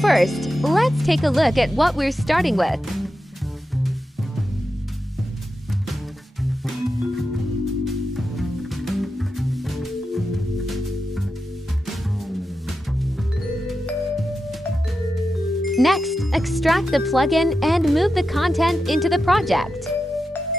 First, let's take a look at what we're starting with. Next, extract the plugin and move the content into the project.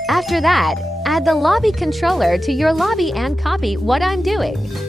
After that, add the lobby controller to your lobby and copy what I'm doing.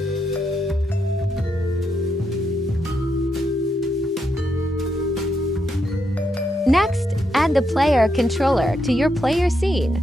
Next, add the player controller to your player scene.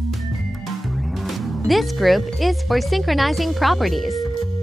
This group is for synchronizing properties,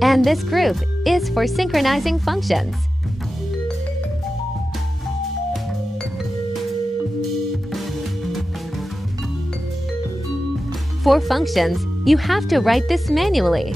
and this group is for synchronizing functions. For functions, you have to write this manually.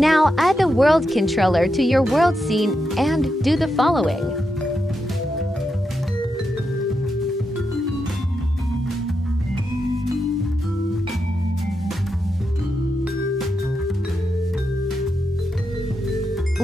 Now add the world controller to your world scene and do the following.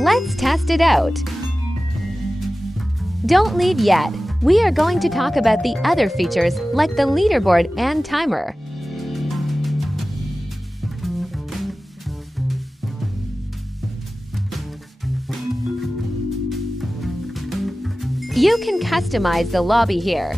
Let's test it out. Don't leave yet. We are going to talk about the other features like the leaderboard and timer. You can customize the lobby here.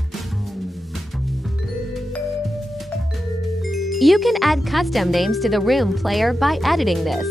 You can add custom names to the room player by editing this.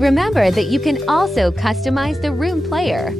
Remember that you can also customize the room player.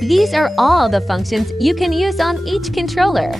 These are all the functions you can use on each controller.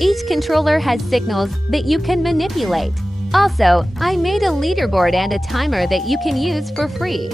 Each controller has signals that you can manipulate. Also, I made a leaderboard and a timer that you can use for free.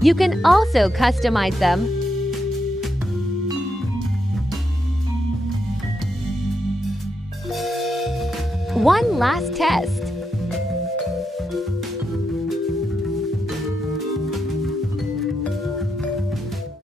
You can also customize them One last test.